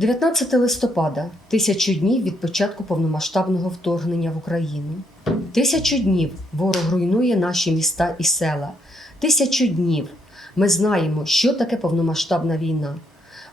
19 листопада тисячу днів від початку повномасштабного вторгнення в Україну. Тисячу днів ворог руйнує наші міста і села. Тисячу днів ми знаємо, що таке повномасштабна війна.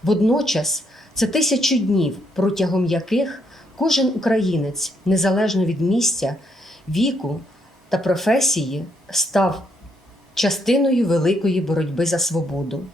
Водночас це тисячу днів, протягом яких кожен українець, незалежно від місця, віку та професії, став частиною великої боротьби за свободу.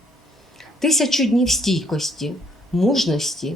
Тисячу днів стійкості, мужності,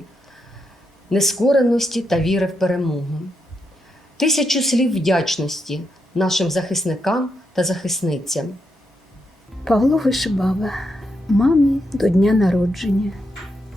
нескореності та віри в перемогу. Тисячу слів вдячності нашим захисникам та захисницям. Павло Вишибава, мамі до дня народження.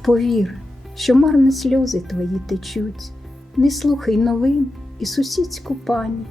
Повір, що марно сльози твої течуть, не слухай новин і сусідську пані.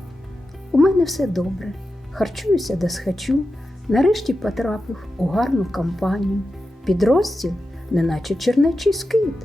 У мене все добре, харчуюся де схочу, нарешті потрапив у гарну компанію. Підрозділ, неначе чернечий скит,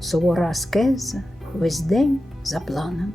сувора аскеза, весь день за планом.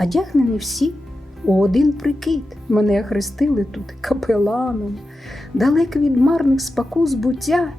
Одягнені всі у один прикид. Мене хрестили тут капеланом. Далек від марних спокус буття,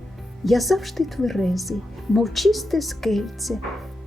я завжди тверезий, мов чисте скельце,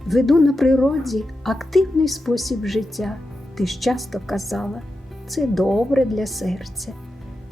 веду на природі активний спосіб життя. Ти ж часто казала, це добре для серця.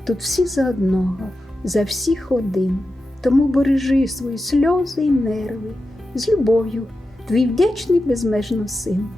Тут всі за одного, за всіх один, тому бережи свої сльози й нерви з любов'ю, твій вдячний безмежно син.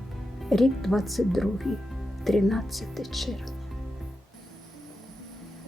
Рік 22, 13 червня.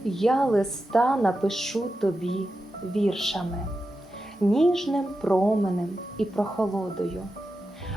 Я листа напишу тобі віршами, ніжним променем і прохолодою.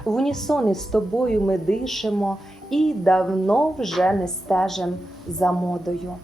В унісони з тобою ми дишемо і давно вже не стежим за модою.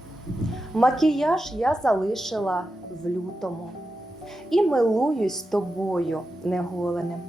Макіяж я залишила в лютому і милуюсь тобою неголеним.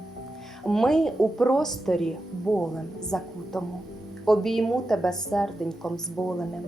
Ми у просторі болем закутому, обійму тебе серденьком зболеним.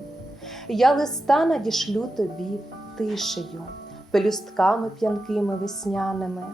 Я листа надішлю тобі тишею, пелюстками п'янкими весняними.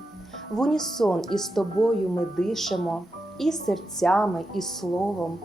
В унісон із тобою ми дишемо і серцями, і словом,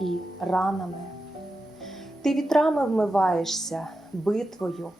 і ранами. Ти вітрами вмиваєшся битвою,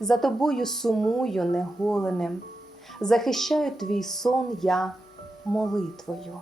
за тобою сумую неголеним, захищаю твій сон я молитвою,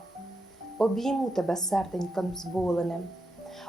обійму тебе серденьком зболеним.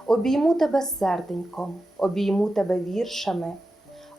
Обійму тебе серденьком, обійму тебе віршами,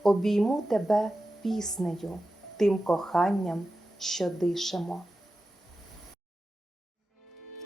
обійму тебе піснею, тим коханням, що дишемо.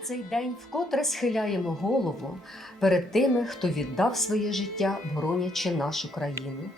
Цей день вкотре схиляємо голову перед тими, хто віддав своє життя, боронячи нашу країну.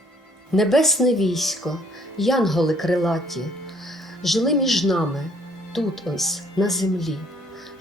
Небесне військо, янголи крилаті, жили між нами тут ось на землі.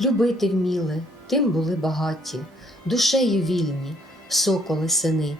Любити вміли, тим були багаті, душею вільні, соколи сини.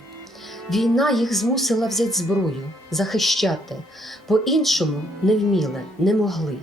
Війна їх змусила взять зброю, захищати, по-іншому не вміли, не могли,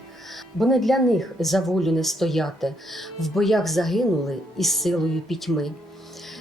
бо не для них за волю не стояти, в боях загинули із силою пітьми.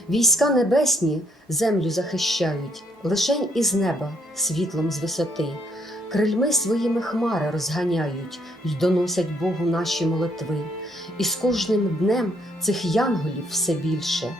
Війська небесні землю захищають, лишень із неба світлом з висоти. Крильми своїми хмари розганяють й доносять Богу наші молитви. І з кожним днем цих янголів все більше.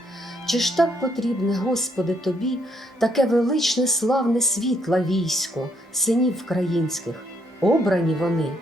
Чи ж так потрібне, Господи, тобі, таке величне, славне світло військо, синів українських, обрані вони?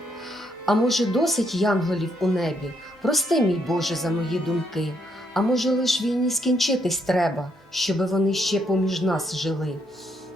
А може, досить янголів у небі? Прости, мій Боже, за мої думки. А може, лиш війні скінчитись треба, щоби вони ще поміж нас жили.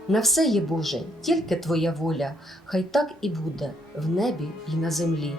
На все є Боже, тільки Твоя воля, хай так і буде в небі і на землі.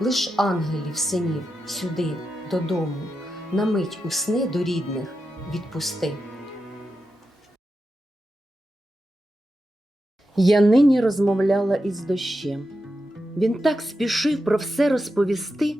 Лиш ангелів, синів, сюди, додому, на мить у сни до рідних відпусти. Я нині розмовляла із дощем. Він так спішив про все розповісти,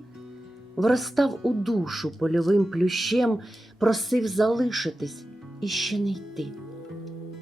вростав у душу польовим плющем, просив залишитись і ще не йти.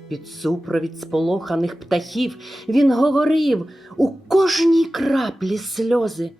Під супровід сполоханих птахів він говорив у кожній краплі сльози,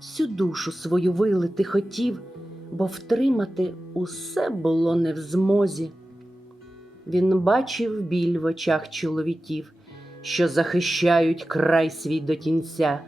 всю душу свою вилити хотів, бо втримати усе було не в змозі. Він бачив біль в очах чоловіків, що захищають край свій до кінця.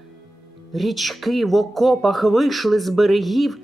Річки в окопах вийшли з берегів,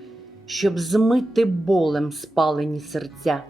щоб змити болем спалені серця.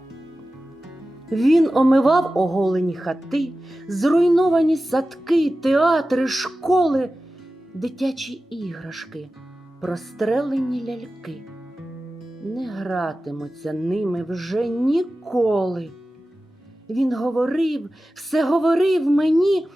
Він омивав оголені хати, зруйновані садки, театри, школи, дитячі іграшки, прострелені ляльки. Не гратимуться ними вже ніколи. Він говорив, все говорив мені,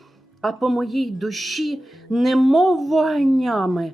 а по моїй душі, немов вогнями.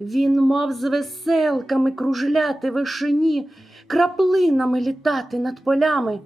Він мав з веселками кружляти вишені, краплинами літати над полями.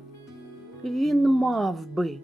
Він мав би.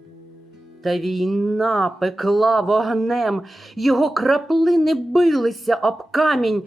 Та війна пекла вогнем, його краплини билися об камінь.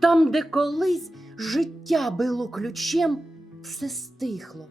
Там, де колись життя било ключем, все стихло,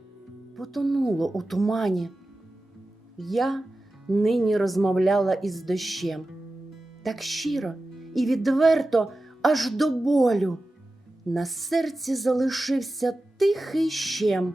потонуло у тумані. Я нині розмовляла із дощем, так щиро і відверто, аж до болю. На серці залишився тихий щем.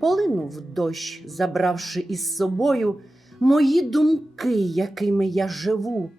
Полинув дощ, забравши із собою мої думки, якими я живу.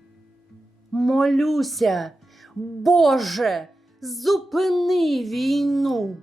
Молюся, Боже, зупини війну.